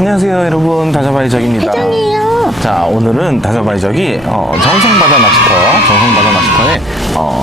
안녕하세요 여러분 다자바이적입니다 회장이에요. 자 오늘은 다자바이적이 어, 정성바다 낚시터 정성바다 낚시터에 어,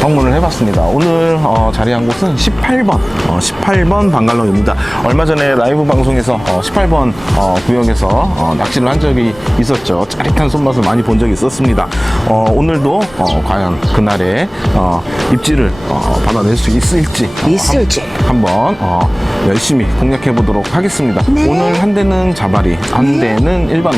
방문을 해봤습니다 오늘 어, 자리한 곳은 18번 어, 18번 방갈로입니다 얼마 전에 라이브 방송에서 어, 18번 어, 구역에서 어, 낚시를 한 적이 있었죠 짜릿한 손맛을 많이 본 적이 있었습니다 어, 오늘도 어, 과연 그날의 어, 입질을 어, 받아낼 수 있을지 어, 있을지. 한번 어, 열심히 공략해 보도록 하겠습니다. 네. 오늘 한 대는 자바리, 한 대는 일반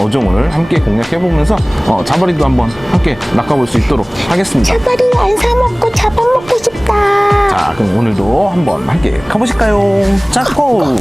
어종을 함께 공략해 보면서 어, 자바리도 한번 함께 낚아볼 수 있도록 하겠습니다. 차바리 안 사 먹고 자밥 먹고 싶다. 자, 그럼 오늘도 한번 함께 가보실까요? 짜고!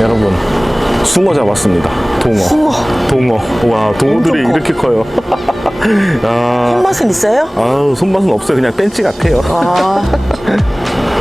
여러분, 숭어 잡았습니다. 동어. 숭어. 동어. 와, 동어들이. 이렇게 커요. 아, 손맛은 있어요? 아우 손맛은 없어요 그냥 벤치 같아요 아,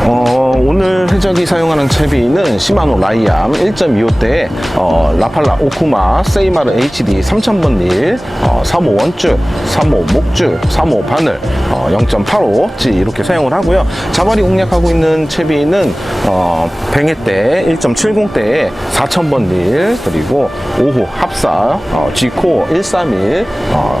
어, 오늘 해적이 사용하는 채비는 시마노 라이암 1.25대에 어, 라팔라 오쿠마 세이마르 HD 3000번 릴 어, 3호 원줄 3호 목줄 3호 바늘 어, 0.85지 이렇게 사용을 하고요. 자바리 공략하고 있는 채비는 어, 뱅에대 1.70대에 4000번 릴 그리고 5호 합사 어, G코 131 어,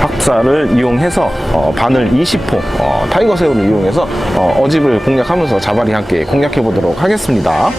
합사를 이용해서 어, 바늘 20호 어, 타이거 새우를 이용해서 어, 어집을 공략하면서 자바리 함께 공략해 보도록 하겠습니다.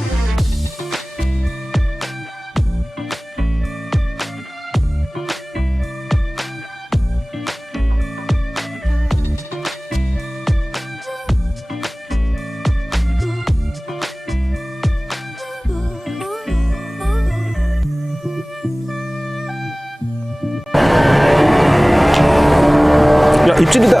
야 입질이다.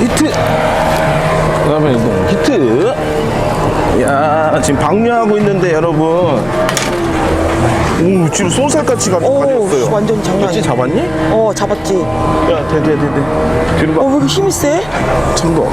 히트. 그 다음에 이거 히트. 야 지금 방류하고 있는데 여러분. 오 지금 쏜살같이 가- 오, 가졌어요. 완전 장난 아니야. 잡았니? 어, 잡았지. 어, 야 대대대대. 뒤로 봐. 왜 이렇게 힘이 세? 참도.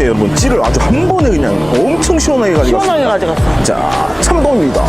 동시에 여러분 찌를 아주 한 번에 그냥 엄청 시원하게 가져갔습니다. 시원하게 가져갔어. 자, 참돔입니다.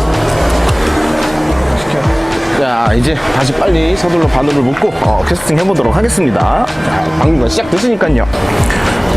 자, 이제 다시 빨리 서둘러 바늘을 묶고 어, 캐스팅 해보도록 하겠습니다. 자, 방류가 시작됐으니까요.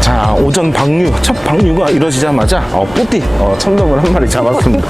자, 오전 방류, 첫 방류가 이루어지자마자 어, 뿌띠 어, 참돔을 한 마리 잡았습니다.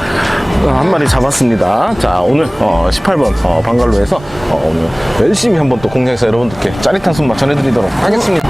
어, 한 마리 잡았습니다. 자, 오늘 어, 18번 어, 방갈로에서 어, 오늘 열심히 한번 또 공략해서 여러분들께 짜릿한 손맛 전해드리도록 하겠습니다.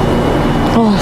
어,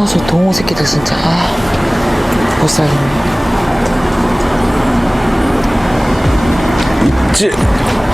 아, 저 동호 새끼들 진짜. 아, 못 살겠네. 입질,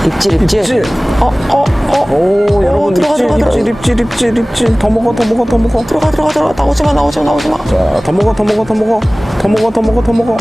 입질, 입질. 입질. 어, 어, 어. 오, 여러분 들어가, 입질, 들어가, 입질, 입질, 입질, 입질. 더 먹어, 더 먹어, 더 먹어. 들어가, 들어가, 들어가. 나오지 마, 나오지 마, 나오지 마. 자, 더 먹어, 더 먹어, 더 먹어, 더 먹어, 더 먹어, 더 먹어.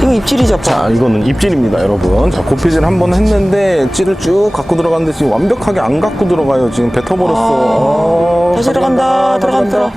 이거 입질이죠. 자, 이거는 입질입니다, 여러분. 자, 고피질 한 번 했는데 찌를 쭉 갖고 들어갔는데 지금 완벽하게 안 갖고 들어가요. 지금 뱉어버렸어. 어, 다시 들어간다, 들어간다,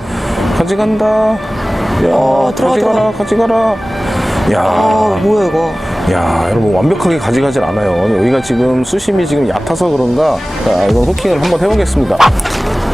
가져간다. 야, 어, 들어가, 가져가라, 가져가라. 야, 아, 뭐야, 이거. 야, 여러분 완벽하게 가져가질 않아요. 여기가 지금 수심이 지금 얕아서 그런가. 자, 이건 후킹을 한번 해보겠습니다.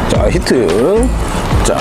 자, 히트. 자,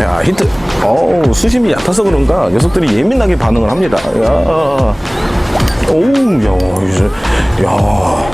야, 히트. 어우, 수심이 얕아서 그런가 녀석들이 예민하게 반응을 합니다. 야, 오우, 야, 이제, 야.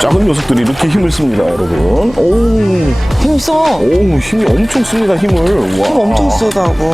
작은 녀석들이 이렇게 힘을 씁니다, 여러분. 오우, 힘 있어. 오우, 힘이 엄청 씁니다, 힘을. 와. 힘 엄청 세다고.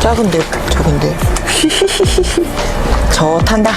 작은데, 작은데. 저 탄다.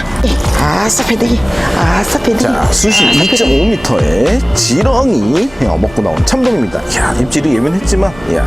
아싸, 패대기. 아싸, 패대기. 자, 수심 2.5m의 지렁이 어, 먹고 나온 참돔입니다. 야, 입질이 예민했지만, 야,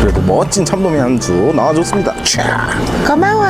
그래도 멋진 참돔이 한수 나와줬습니다. 촤. 고마워.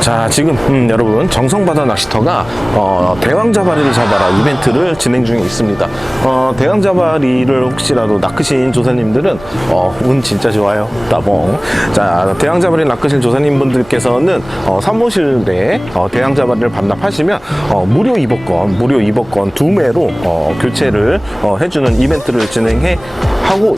자, 지금 음, 여러분 정성바다 낚시터가 어, 대왕자바리를 잡아라 이벤트를 진행 중에 있습니다. 어, 대왕자바리를 혹시라도 낚으신 조사님들은 어, 운 진짜 좋아요. 따봉. 자, 대왕자바리 낚으신 조사님 분들께서는 어, 사무실 가운데 어, 대양 자바리를 반납하시면 어, 무료 입업권, 무료 입업권 두 매로 어, 교체를 어, 해주는 이벤트를 진행해 하고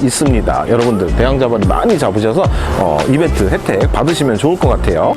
있습니다. 여러분들 대양 자바리 많이 잡으셔서 어, 이벤트 혜택 받으시면 좋을 것 같아요.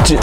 입질,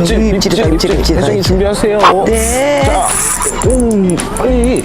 입질, 입질, 입질, 입질. 회장님 준비하세요. 네. 자, 오, 빨리.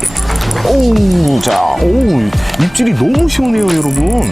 오, 자, 오, 입질이 너무 시원해요, 여러분.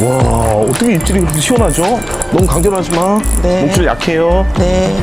와, 어떻게 입질이 그렇게 시원하죠? 너무 강제로 하지 마. 네. 목줄 약해요. 네.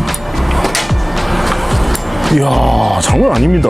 이야, 장난 아닙니다.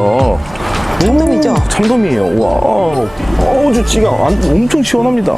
참돔이죠? 오, 참돔이에요. 와, 어, 주찌가 엄청 시원합니다.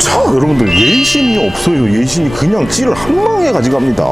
자, 여러분들 예신이 없어요. 예신이 그냥 찌를 한 방에 가져갑니다.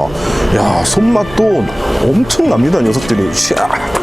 야, 손맛도 엄청납니다, 녀석들이. 샤.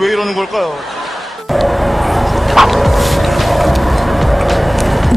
왜 이러는 걸까요?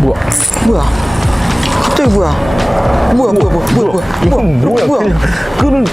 뭐야? 뭐야? 갑자기 뭐야? 뭐야, 뭐야, 뭐야, 뭐야, 뭐야, 이건 뭐야? 그냥 끈을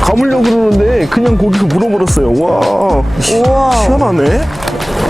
감으려고 그러는데 그냥 고기를 물어버렸어요. 와, 시- 우와. 시원하네.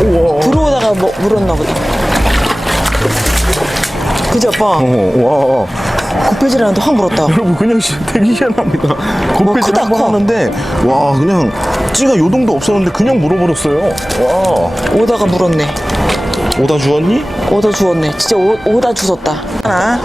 우와. 들어오다가 뭐, 물었나 보다. 그지, 아빠? 어, 와. 곱해질 않는데 확 물었다. 여러분 그냥 시- 되게 희한합니다. 곱빼질 크다, 한번 커. 하는데 와 그냥 찌가 요동도 없었는데 그냥 물어버렸어요. 와. 오다가 물었네. 오다 주었니? 오다 주웠네. 진짜 오, 오다 주웠다. 하나.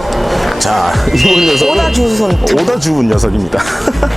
자, 이번 녀석은 오다 참- 오다 주운 녀석입니다.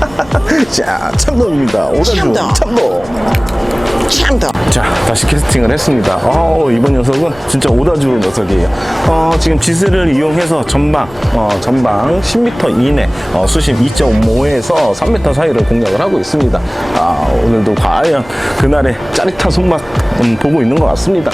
자, 참돔입니다. 오다 주운 참돔. 참다. 자, 다시 캐스팅을 했습니다. 어, 이번 녀석은 진짜 오다 주운 녀석이에요. 어, 지금 지스를 이용해서 전방, 어, 전방 10m 이내, 어, 수심 2.5에서 3m 사이를 공략을 하고 있습니다. 아, 오늘도 과연 그날의 짜릿한 손맛 음, 보고 있는 것 같습니다.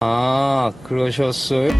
아, 그러셨어요?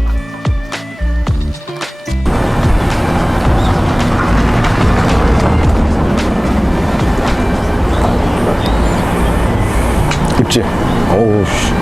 입질. 어우, 씨.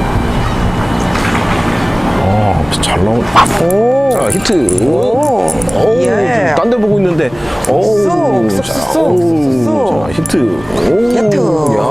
어, 잘 나온. 오. 자, 히트. 오. 예. 딴데 보고 있는데. 오. 자, 오. 쑥. 자, 히트. 오. 히트. 야.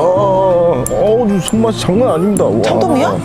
어우, 손맛이 장난 아닙니다. 와. 참돔이야?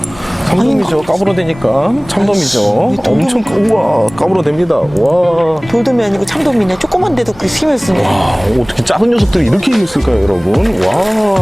참돔이죠. 까불어대니까. 참돔이죠. 아이씨. 엄청, 우와. 까불어댑니다. 와. 돌돔이 아니고 참돔이네. 조그만데도 그 힘을 쓰네. 아, 어떻게 작은 녀석들이 이렇게 힘을 쓸까요, 여러분? 와.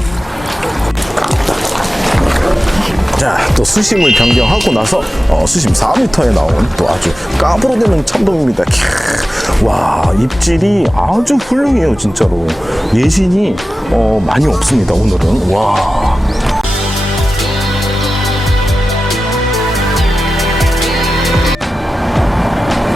자, 또 수심을 변경하고 나서 어, 수심 4m에 나온 또 아주 까불어대는 참돔입니다. 캬, 와, 입질이 아주 훌륭해요, 진짜로. 예신이 어, 많이 없습니다, 오늘은. 와.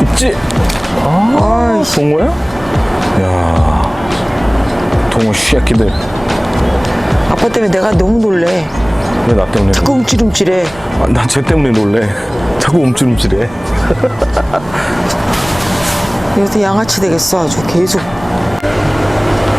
입질. 아, 동호야? 야, 동호 쉐키들. 아빠 때문에 내가 너무 놀래. 왜 나 때문에? 자꾸 움찔움찔해. 아, 난쟤 때문에 놀래. 자꾸 움찔움찔해. 요새 양아치 되겠어. 아주 계속.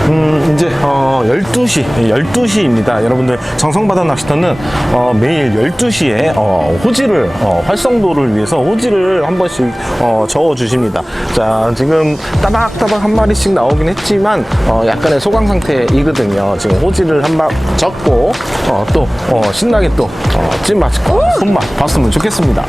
음, 이제 어, 12시, 12시입니다. 여러분들 정성바다 낚시터는 어, 매일 12시에 어, 호지를 어, 활성도를 위해서 호지를 한 번씩 어, 저어 주십니다. 자, 지금 따박따박 한 마리씩 나오긴 했지만 어, 약간의 소강 상태이거든요. 지금 호지를 한 방 적고 어, 또 어, 신나게 또 어, 찐맛과 손맛 봤으면 좋겠습니다.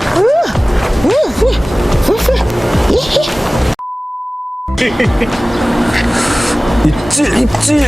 입질, 입질.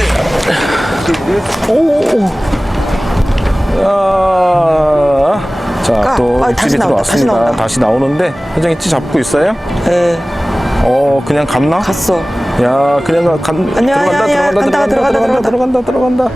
오. 야. 자, 까. 또 아, 입질이 다시 나온다, 다시 들어왔습니다. 나온다. 다시 나오는데 회장이 찌 잡고 있어요? 에 어, 그냥 갔나? 갔어. 야, 그냥 가, 간, 아니야, 들어간다, 아니야, 아니야. 들어간다, 간다, 들어간다, 들어간다, 들어간다, 들어간다, 들어간다.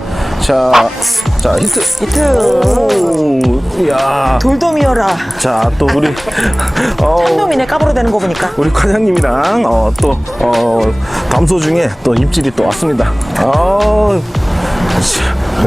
자, 자, 히트. 히트. 오, 야. 돌돔이여라. 자, 또 우리, 어, 참돔이네 까불어 대는 거 보니까. 우리 과장님이랑 어, 또 어, 담소 중에 또 입질이 또 왔습니다. 아,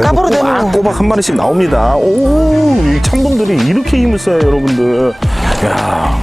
까불어 대는 거. 꼬박 한 마리씩 나옵니다. 오, 이 참돔들이 이렇게 힘을 써요, 여러분들. 야,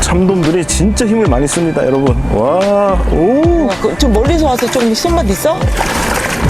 참돔들이 진짜 힘을 많이 씁니다, 여러분. 와, 오, 어, 그, 좀 멀리서 와서 좀 손맛 있어?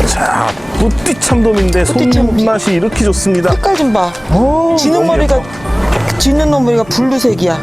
자, 뿌띠 참돔인데 뿌띠 참돔. 손맛이 이렇게 좋습니다. 색깔 좀 봐. 오, 짖는 너무 머리가 예뻐. 짖는 놈머리가 블루색이야.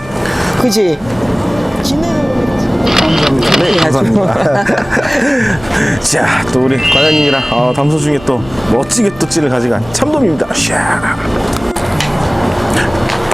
그지? 짖는 네, 감사합니다. 자, 또 우리 과장님이랑 어, 담소 중에 또 멋지게 또 찌를 가져간 참돔입니다. 샤.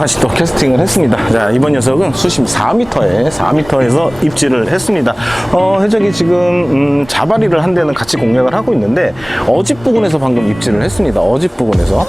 다시 또 캐스팅을 했습니다. 자, 이번 녀석은 수심 4m에 4m에서 입질을 했습니다. 어, 해적이 지금 음, 자바리를 한 대는 같이 공략을 하고 있는데 어집 부근에서 방금 입질을 했습니다. 어집 부근에서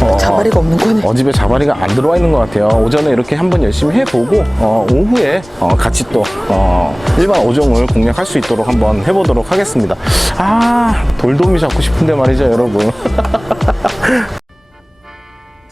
어, 자바리가 없는 거네. 어집에 자바리가 안 들어와 있는 것 같아요. 오전에 이렇게 한번 열심히 해보고 어, 오후에 어, 같이 또 어, 일반 어종을 공략할 수 있도록 한번 해보도록 하겠습니다. 아 돌돔이 잡고 싶은데 말이죠, 여러분.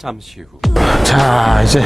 잠시 후. 자 이제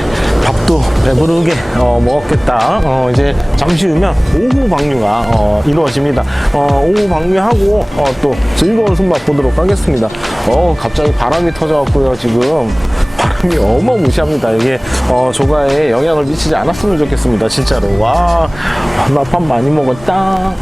밥도 배부르게 어, 먹었겠다. 어, 이제 잠시 후면 오후 방류가 어, 이루어집니다. 어, 오후 방류하고 어, 또 즐거운 손맛 보도록 하겠습니다. 어 갑자기 바람이 터져갖고요 지금. 바람이 어마무시합니다. 이게 어, 조가에 영향을 미치지 않았으면 좋겠습니다 진짜로. 와나밥 많이 먹었다.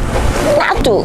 꽉두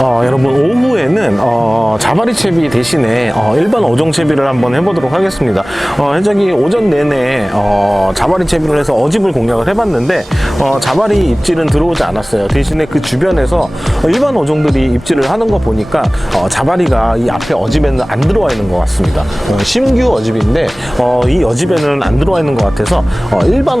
어, 여러분 오후에는 어, 자바리 채비 대신에 어, 일반 어종 채비를 한번 해보도록 하겠습니다. 어, 해적이 오전 내내 어, 자바리 채비를 해서 어집을 공략을 해봤는데 어, 자바리 입질은 들어오지 않았어요. 대신에 그 주변에서 어, 일반 어종들이 입질을 하는 거 보니까 어, 자바리가 이 앞에 어집에는 안 들어와 있는 것 같습니다. 어, 신규 어집인데 어, 이 어집에는 안 들어와 있는 것 같아서 어, 일반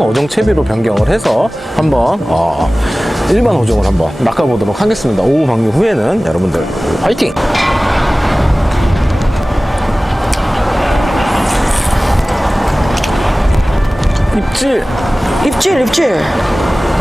어종 채비로 변경을 해서 한번 어, 일반 어종을 한번 낚아보도록 하겠습니다. 오후 방류 후에는 여러분들 화이팅! 입질! 입질 입질 어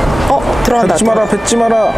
들어간다 뱉지 마라, 뱉지 마라!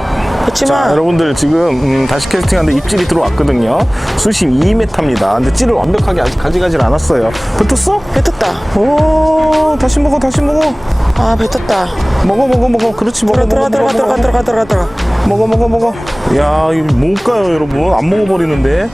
뱉지 자, 마 여러분들 지금 음, 다시 캐스팅하는데 입질이 들어왔거든요. 수심 2m입니다. 근데 찌를 완벽하게 아직 가져가질 않았어요. 뱉었어? 뱉었다 오, 다시 먹어, 다시 먹어. 아 뱉었다 먹어, 먹어, 먹어. 그렇지, 먹어, 들어가 들어가 들어가 들어가 들어가 들어가 먹어 먹어 먹어 야 이거 뭘까요 여러분 안 먹어버리는데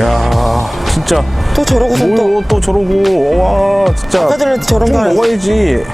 야 진짜 또 저러고서 또 또 저러고 와 진짜 아까 전에 저런 좀 거? 먹어야지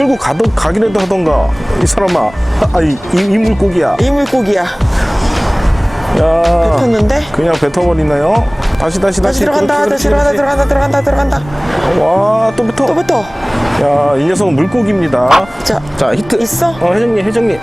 끌고 가던 가기라도 하던가. 이 사람아 아이 이, 이 물고기야. 이 물고기야. 야 뱉었는데? 그냥 뱉어버리나요 다시 다시 다시. 다시 들어간다 다시 들어간다 들어간다 들어간다 들어간다. 와또 뱉어. 또 뱉어. 야이 녀석은 물고기입니다. 자, 자 히트. 있어? 어 회장님 회장님.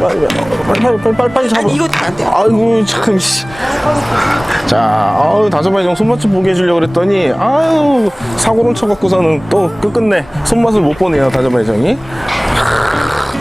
빨리 빨리 빨리 빨리, 빨리, 빨리 잡아. 아니 이거 안돼. 아이고 참 씨. 자, 아유 다저마이 형 손맛 좀 보게 해주려고 그랬더니 아유 사고를 쳐갖고서는 또 끝끝내 손맛을 못 보네요 다저마이 형이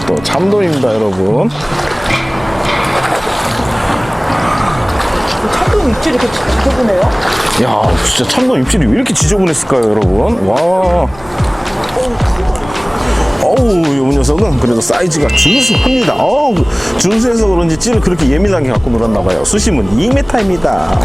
또 잠돔입니다 여러분 입질 이렇게 지저분해요? 야 진짜 참돔 입질이 왜 이렇게 지저분했을까요 여러분? 와. 어우 이 녀석은 그래도 사이즈가 준수합니다. 어우 준수해서 그런지 찌를 그렇게 예민하게 갖고 놀았나봐요. 수심은 2m입니다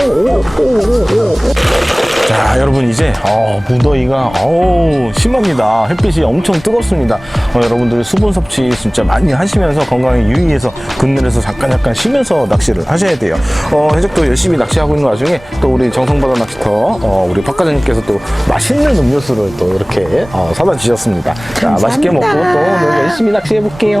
자 여러분 이제 어, 무더위가 어우 심합니다. 햇빛이 엄청 뜨겁습니다. 어, 여러분들 수분 섭취 진짜 많이 하시면서 건강에 유의해서 그늘에서 잠깐 잠깐 쉬면서 낚시를 하셔야 돼요. 어, 해적도 열심히 낚시하고 있는 와중에 또 우리 정성바다 낚시터 어, 우리 박 과장님께서 또 맛있는 음료수를 또 이렇게 어, 사다 주셨습니다. 자 맛있게 먹고 또 오늘 열심히 낚시해 볼게요.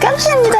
감사합니다.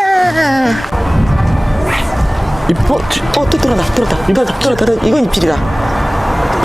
이뻐 어 또 들어다 들어다 들어다 들어다 들어다 이건 입질이다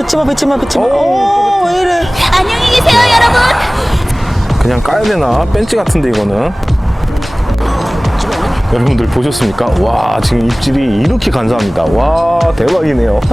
뱉지 마 뱉지 마 뱉지마 오, 오왜 이래? 안녕히 계세요, 여러분. 그냥 까야 되나? 벤치 같은데 이거는. 여러분들 보셨습니까? 와 지금 입질이 이렇게 간사합니다. 와 대박이네요.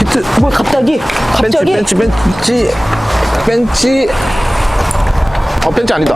히트. 뭐 갑자기? 갑자기? 벤치 벤치 벤치. 벤치. 어 벤치 아니다.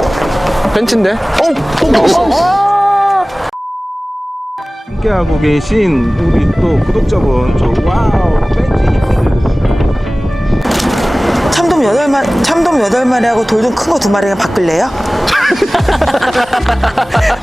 벤치인데? 어또 나왔어 함께하고 계신 우리 또 구독자분 저 와우 히트 참돔 여덟 마리 참돔 여덟 마리하고 돌돔 큰거 두 마리 그냥 바꿀래요?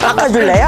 바꿔줄래요?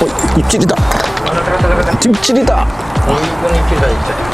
어, 입질이다. 입질이다. 이건 입질이다, 진짜.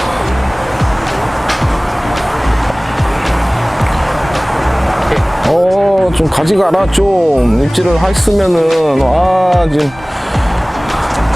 어, 좀 가지가라, 좀. 입질을 했으면은, 아, 지금.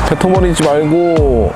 뱉어버리지 말고.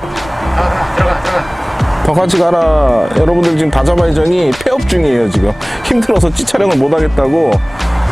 더 가지가라. 여러분들 지금 다자바이전이 폐업 중이에요, 지금. 힘들어서 찌 촬영을 못 하겠다고.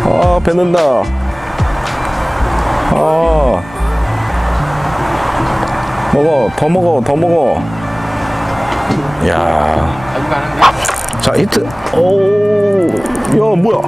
아, 뱉는다. 아. 먹어, 더 먹어, 더 먹어. 야 자, 히트. 오, 야, 뭐야.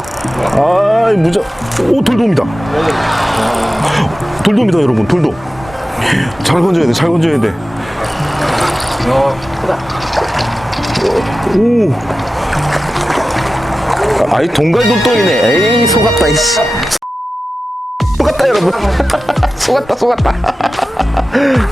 아이, 무적. 오, 돌돔이다. 돌돔이다 여러분 돌돔 잘 건져야 돼잘 건져야 돼 어, 크다. 오. 아이 동갈 돌돔이네 에이 속았다 이씨 속았다 여러분 속았다 속았다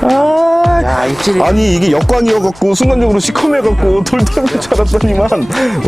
아, 야, 입질이. 아니 이게 역광이어갖고 순간적으로 시커매갖고 돌돔인 줄 알았더니만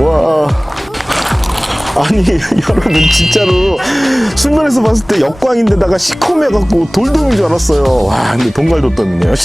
와 아니 여러분 진짜로 순간에서 봤을 때 역광인데다가 시커매갖고 돌돔인 줄 알았어요 와 근데 동갈돌돔이네요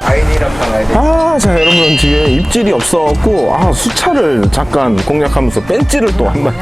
아이디랑 방아이디. 아, 자, 여러분, 지금 입질이 없어갖고, 아, 수차를 잠깐 공략하면서 벤치를 또 한 마리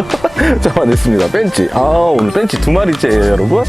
잡아냈습니다. 벤치. 아, 오늘 벤치 두 마리째예요, 여러분.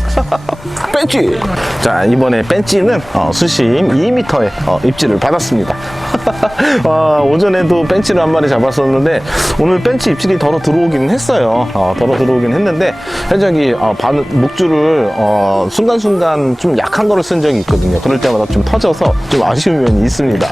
벤치! 자, 이번에 벤치는 어, 수심 2m의 어, 입질을 받았습니다. 아, 오전에도 벤치를 한 마리 잡았었는데, 오늘 벤치 입질이 덜어 들어오긴 했어요. 어, 덜어 들어오긴 했는데, 해적이 어, 반, 목줄을 어, 순간순간 좀 약한 거를 쓴 적이 있거든요. 그럴 때마다 좀 터져서 좀 아쉬운 면이 있습니다.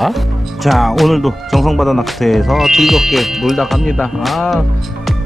자, 오늘도 정성바다 낙태에서 즐겁게 놀다 갑니다. 아,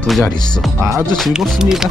두 자릿수. 아주 즐겁습니다.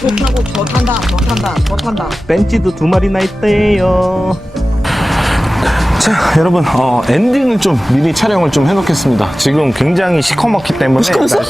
좋다고 좋단다, 좋단다, 좋단다. 벤치도 두 마리나 있대요. 자, 여러분, 어, 엔딩을 좀 미리 촬영을 좀 해놓겠습니다. 지금 굉장히 시커멓기 때문에. 시커멓어?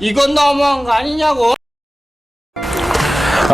이건 너무한 거 아니냐고?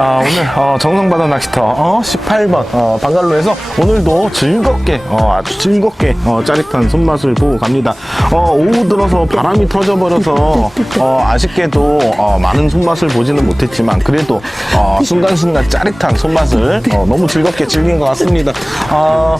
아, 오늘 어, 정성바다 낚시터 어, 18번 어, 방갈로에서 오늘도 즐겁게 어, 아주 즐겁게 어, 짜릿한 손맛을 보고 갑니다. 어, 오후 들어서 바람이 터져버려서 어, 아쉽게도 어, 많은 손맛을 보지는 못했지만 그래도 어, 순간순간 짜릿한 손맛을 어, 너무 즐겁게 즐긴 것 같습니다. 어,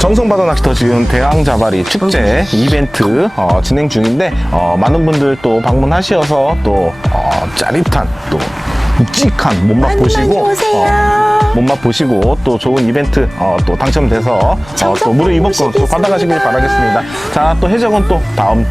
정성바다 낚시터 지금 대왕자바리 축제 이벤트 어, 진행 중인데 어, 많은 분들 또 방문하셔서 또 어, 짜릿한 또 묵직한 몸맛 보시고 어, 몸맛 보시고 또 좋은 이벤트 어, 또 당첨돼서 어, 또 무료 이번권 또 받아가시길 바라겠습니다. 자 또 해적은 또 다음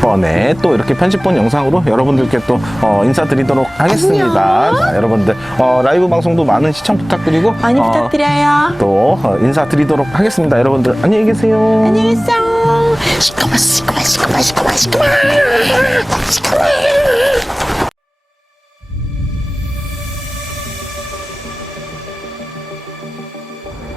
번에 또 이렇게 편집본 영상으로 여러분들께 또 어, 인사드리도록 하겠습니다. 자 여러분들 어, 라이브 방송도 많은 시청 부탁드리고 많이 어, 부탁드려요. 또 어, 인사드리도록 하겠습니다. 여러분들 안녕히 계세요. 안녕히 계세요. 시커먼, 시커먼, 시커먼, 시커먼, 시커먼. 시커먼.